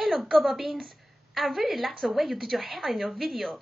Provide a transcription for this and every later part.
Hello, Gobo Beans! I really like the way you did your hair in your video.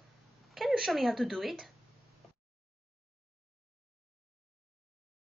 Can you show me how to do it?